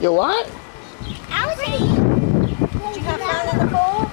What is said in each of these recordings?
You what? I was Did you have fun in the pool?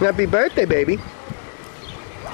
Happy birthday, baby.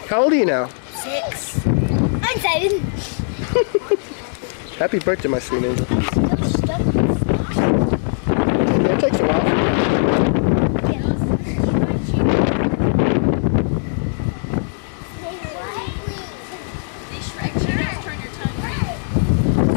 How old are you now? Six. I'm seven. Happy birthday, my sweet angel. Yeah, it takes a while.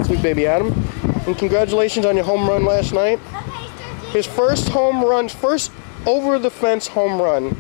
Sweet baby Adam. And congratulations on your home run last night. His first home run, first over the fence home run.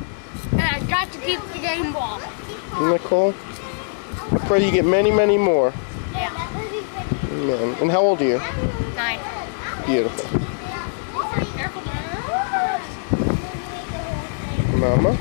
And I got to keep the game ball. Isn't that cool? I pray you get many, many more. Yeah. Amen. And how old are you? Nine. Beautiful. Mama.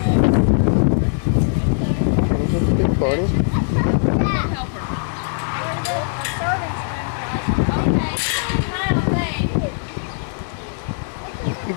This is a big party.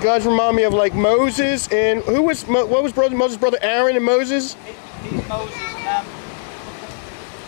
Guys remind me of like Moses and who was what was brother Moses' brother Aaron and Moses? Moses and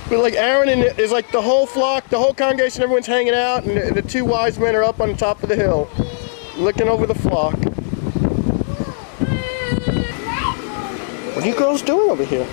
But like Aaron and is like the whole flock, the whole congregation, everyone's hanging out, and the, the two wise men are up on top of the hill, looking over the flock. What are you girls doing over here?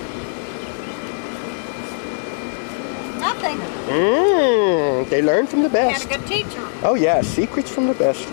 Nothing. Mmm, they learn from the best. Had a good teacher. Oh yeah, secrets from the best.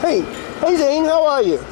Hey, hey Zane, how are you?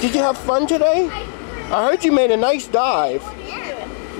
Did you have fun today? I heard you made a nice dive.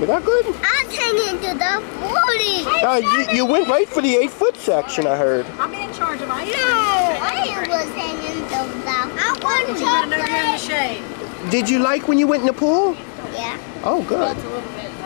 Was that good? I'm turning to the 40. Uh, you, you went right for the eight foot section, I heard. I'm in charge of my No, I was hanging to the I want You gotta know you're in the shade. Did you like when you went in the pool? Yeah. Oh, good.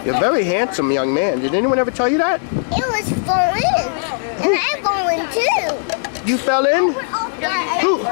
You're a very handsome young man. Did anyone ever tell you that? It was fun. And I'm going too. You fell in?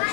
Who?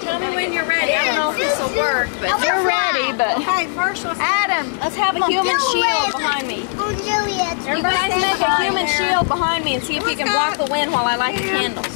Tell me when you're ready. I don't know if this will work, but You're ready, but Okay, first let's Adam, let's have a Come human do shield it. behind me. Oh, Juliet. You guys make a human shield behind me and see if you can block the wind while I light the candles.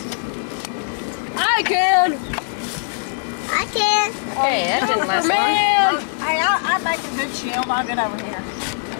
I can. I can. Hey, that didn't last long. Hey, I, I make a good shield. I'll get over here.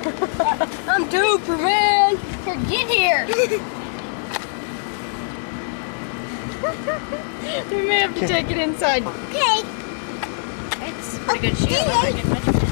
I'm duper, man. Get here. we may have to take it inside. Okay. It's a pretty good shield. I think it measurement.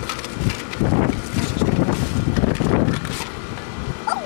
Oh,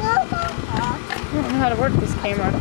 I don't know how to work this camera.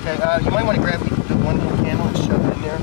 Okay, uh, you might want to grab the one little candle and shove it in there.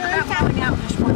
I'm coming out this one.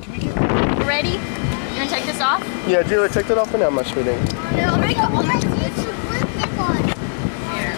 Can we get... You ready? You gonna take this off? Yeah, Julia, take that off for now, my sweet angel. I'll make I'll make you flip on.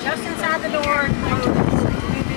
Just inside the door.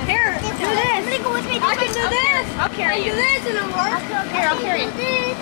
Here, do this. I'm gonna go with me. I can do this. I'll carry I you. can do this and it'll work. Here, I'll carry you. This.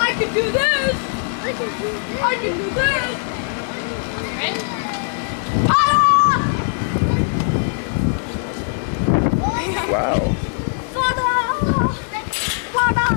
I can do this. I can do this. I can do this. Ready? Wow. Father. Father.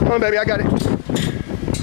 Come on, baby, I got it.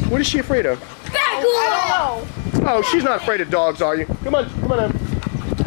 What is she afraid of? I Oh, she's not afraid of dogs, are you? Come on, come on, Em.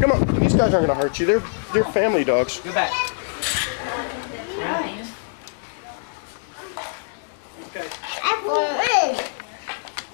Come on. These guys aren't gonna hurt you. They're they're family dogs. Go back. I will win.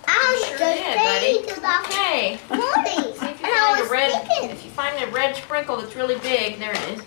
I'm just did, ready buddy. to the Okay. Morning. See if you And I find a was red. thinking. If you find a red sprinkle that's really big, there it is.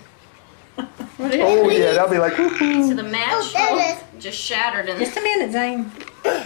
Oh yeah, that'll be like. woo-hoo. So the match Oh, there it is. just shattered in. Just a minute, Zane. I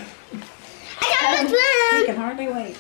got the You twin. can hardly wait.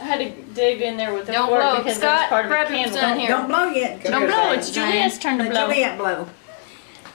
I had to dig in there with the Don't fork blow. because Scott, it's part of grab a your candle. son here. Don't blow yet. Don't blow. It's Juliet's turn to Let blow. Juliet blow.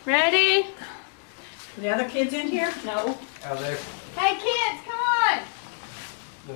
Ready? The other kids in here? No. Oh there. Hey kids, come on.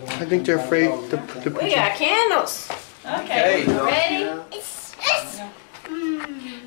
I think they're afraid. The, the, We got candles. Okay. Ready? It's, it's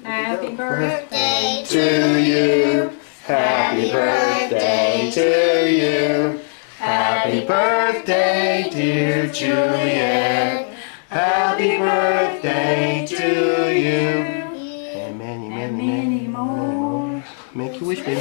Happy birthday. to you. Happy birthday to you. Happy birthday, dear Juliet. Happy birthday to you. And many, many, many, many more. Make your wish, baby.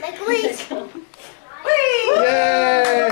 Make a wish. Yay!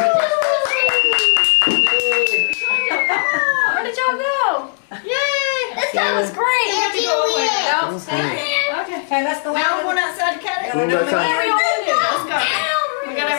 Where did y'all go? Yay! This guy was great. Happy Juliet. No, stay. Okay, let's go out. Now one outside to cut it. One more time. What do you want to do? Let's go. Yeah.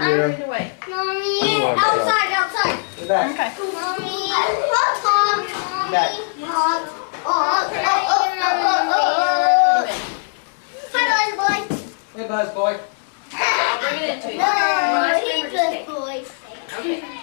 Either way. Mommy, outside, outside. Get back. Okay. Mommy, hot, hot, Back. mommy, hot, hot, oh, oh, oh, oh, oh. Hi, boy. Hey, Buzz boy. I'll bring it into you. No, Ice he's or just boy. Okay.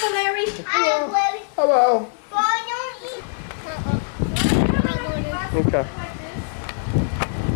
Say hi, Uncle Larry. Hi, Larry. Hello. Don't eat. Okay.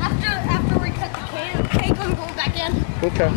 After, after we cut the can, cake, I'm going back in. Okay.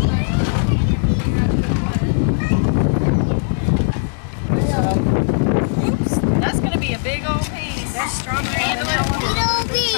Oops, that's gonna be a big old piece. There's strawberry and vanilla. Little piece.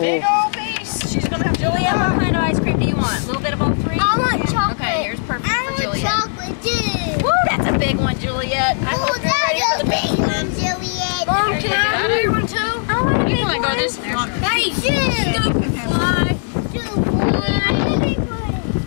Big old piece. She's gonna have to Juliet, what kind of ice cream do you want? A little bit of all three? I want chocolate. Okay, here's perfect I for want Juliet. chocolate too. Woo, that's a big one, Juliet. I Oh, hope you're ready for the big big one. one, Juliet. Mom, can I have a big one too? I want a big You one. can go this way. Hey, two. Stupid fly.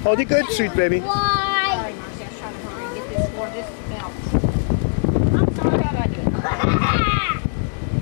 Hold it good, sweet baby. Why?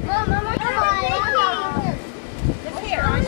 Mom, Mama, why? Here, ice.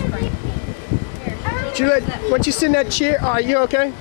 Juliet, once you sit in that chair, are you okay?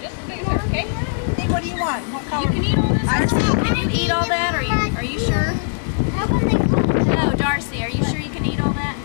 Just a okay? Hey, what do you want? What color? You can eat all this. Can you eat all that? Are you Are you sure? No, Darcy. Are you sure you can eat all that?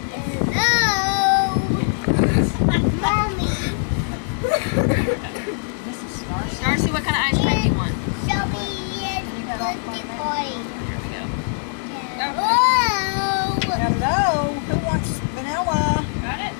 No. Mommy. This is Star's. Darcy, what kind of ice cream do you want? Shelby is birthday party. Here we go. Whoa. Hello. Who wants vanilla? Got it.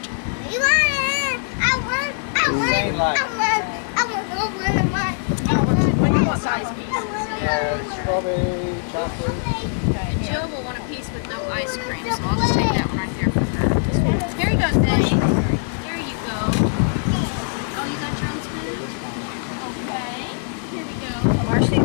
You want it? I want, I want, Same I like- want, I want, I want, I want, I What do you want. want size piece? Yeah, strawberry, chocolate. And Jill will want a piece with no ice cream, so I'll just take that one right there for her. Here you go, Daddy. Here you go. Oh, you got your own spoon? Okay. Here we go. Marcy,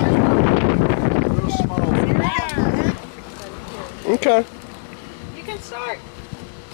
Real. Okay. you can start.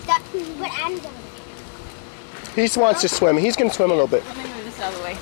That, but I'm going. He just wants to swim. He's going to swim a little bit. Let me move this out of the way.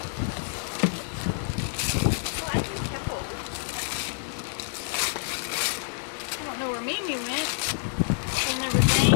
I don't know where Mimi went. And everything.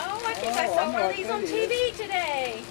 Oh, I think I Oh, I saw know one of what these that on is. TV today.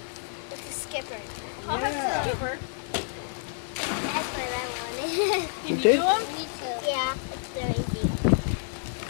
It's a skipper. I'll have to skipper. That's what I wanted. Can you did? do them? Me too. Yeah, it's very easy.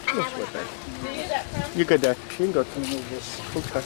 I have one. Do you do that from? You're good there. You can go. Move this. Okay. Marcy saw one of those on TV and was like, oh, And I'm like, to move this it.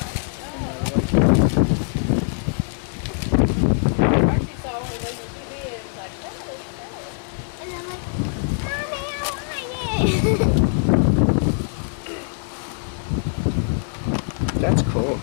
That's cool.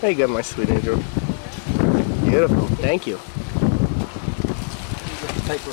There you go, my sweet angel. Beautiful. Thank you. Paper.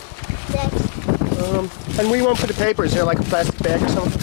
Um, and we won't put the papers. Is there like a plastic bag or something?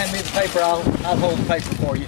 Hand me the paper. I'll, I'll hold the paper for you.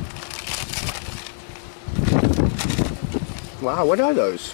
Wow, what are those?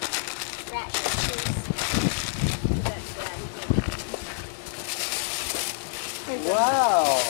Wow.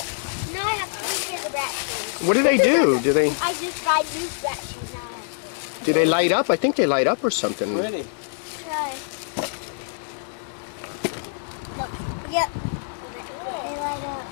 Now I have three pairs of rat shoes. What do they do? Do they I just buy these rat shoes now. do they light up? I think they light up or something. Pretty. Try. Look. Yep. They light up.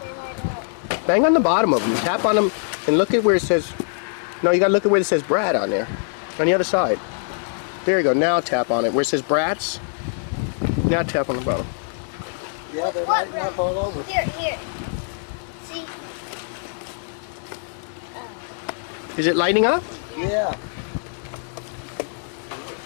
They light up. Bang on the bottom of them. Tap on them and look at where it says. No, you gotta look at where it says Bratz on there. On the other side. There you go. Now tap on it where it says Bratz. Now tap on the bottom. Yeah, they're What lighting up all over. Here, here. See? Is it lighting up? Yeah.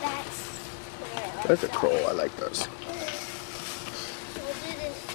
That's where I like Those are cool. I like those. We'll do this.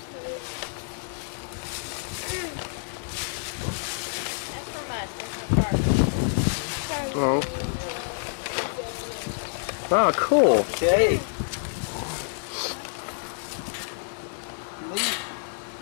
That's from us. That's from Barbie. Oh. Oh, cool. Okay.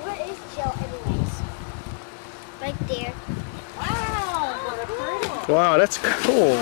What is Jill anyways? Right there. wow, what a pretty. Wow, that's cool.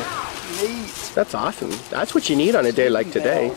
Neat. That's awesome. That's what you need on a day like today.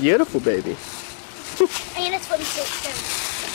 Beautiful, baby. And a swimsuit too.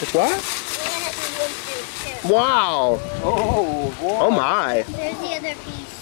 It's what? And a swimsuit too. Wow. Oh, boy. Oh my. There's the other piece.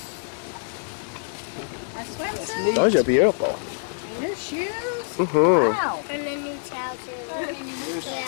A swimsuit. Those are beautiful. Your shoes. Mm-hmm. Wow. And a new towel too. Yeah.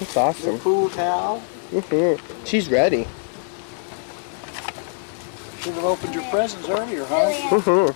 That's awesome. Pool towel. hmm She's ready. Should have opened your presents earlier, huh? hmm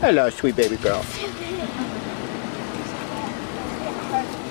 Hello, sweet baby girl.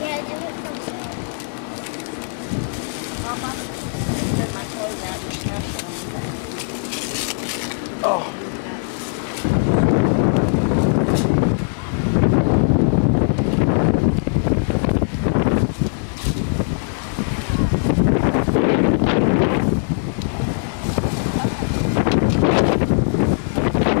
Yeah, do it from Oh.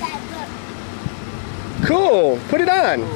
that book. Cool. Put it on.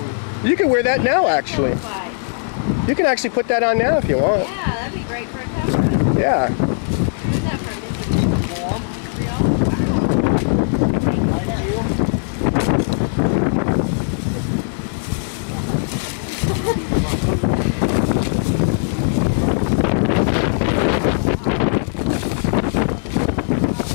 You can wear that now, actually. You can actually put that on now if you want. Yeah, that'd be great for a cover. Yeah. Who's that for? Warm. Real? Thank you.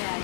Yeah.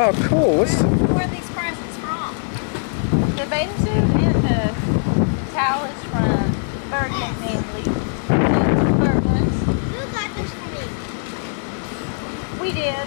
Oh, cool. What's Where are these presents from? The bathing suit and the towel is from Bergman family. Bergman's. Who got this for me? We did.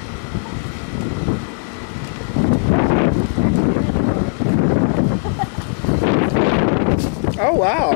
Oh wow.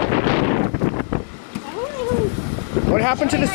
What happened to this?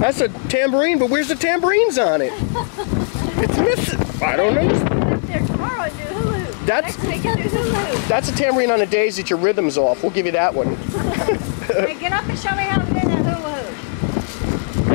That's a tambourine, but where's the tambourines on it? It's missing. I don't know. There tomorrow and do hula. That's- Next week do hula. That's a tambourine on the days that your rhythm's off. We'll give you that one. Hey, get up and show me how to do that hula hoop.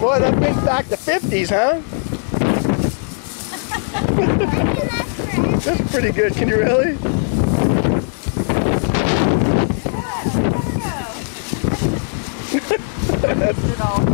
Boy, that brings back the 50s, huh? That's pretty good. Can you really?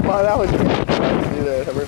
Wow, that was good. to do Hummer.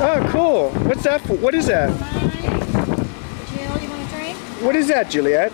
Oh, cool. What's that for? What is that? Jill, you want a drink? What is that, Juliet?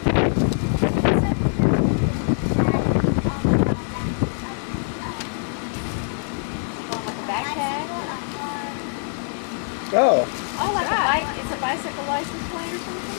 Oh, Oh, a bike, it's a bicycle license plate or something?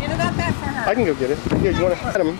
You know, got that for her. I can go get it. Here, do you want to hide them?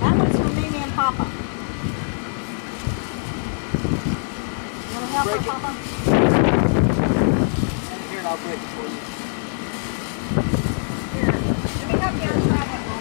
That one's for Mimi and Papa. You want to help her, Papa? Here, and I'll break it for you. Let me help you untie that one.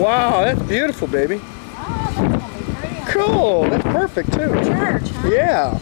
Wow, that's beautiful, baby. Oh, that's going to be pretty Cool. That's perfect, too. church, huh? Yeah.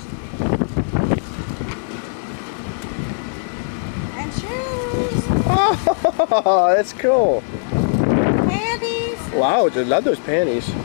And shoes, Oh, that's cool. panties. Wow, I love those panties.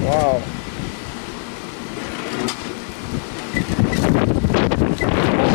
Wow.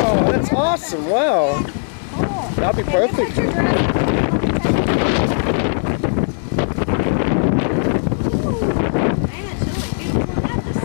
Oh, that's awesome. Wow. Cool. That'd be perfect. put your dress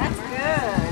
That's good.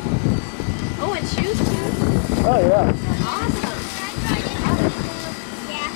Oh, and shoes too? Oh, yeah. Awesome. Yeah.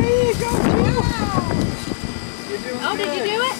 There you go, Jill. Oh, did you do it?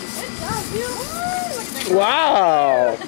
Wow.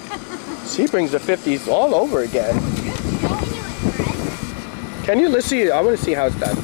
She brings the 50s all over again. Can you, let's see, I want to see how it's done.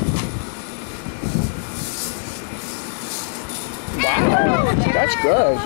Wow, that's good.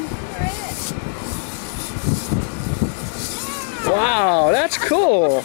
Wow, that's cool.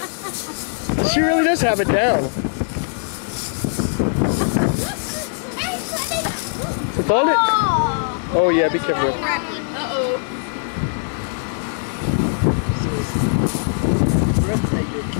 She really does have it down. Fold it. Oh yeah, be careful.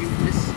Birthday, your cuteness.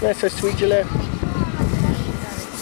That's so sweet, Juliet.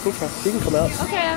Okay, you can come out. Okay.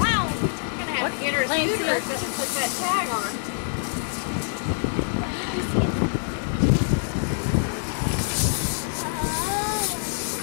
Wow. I'm gonna have to get her a Lance, scooter look. just to put that tag on.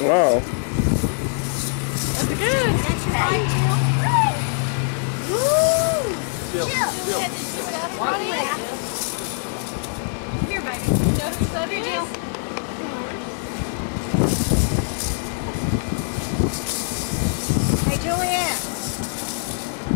Wow. That's good. Here, baby. Notice love your deal. Hey, Juliet.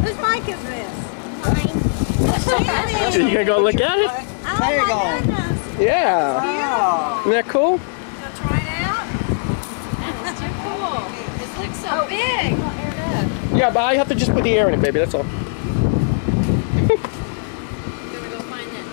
Whose mic is this? Sandy. You gonna go look at it? Oh There you oh, my go. goodness. Yeah. Oh. Isn't that cool? Gonna try it out? That's too cool. It looks so oh. big. Yeah, but I have to just put the air in it, baby. That's all. Gonna go find that.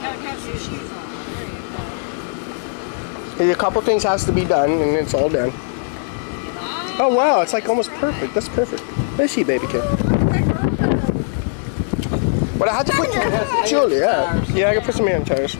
Gotta have your shoes on. There you go. There's a couple things has to be done, and it's all done. Oh wow, it's like almost perfect. That's perfect. Let's see, baby kid. But I had to put Julie, yeah, yeah. I can put some air tires.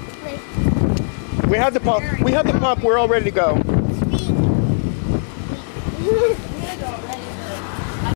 We have the pump. We have the pump. We're all ready to go.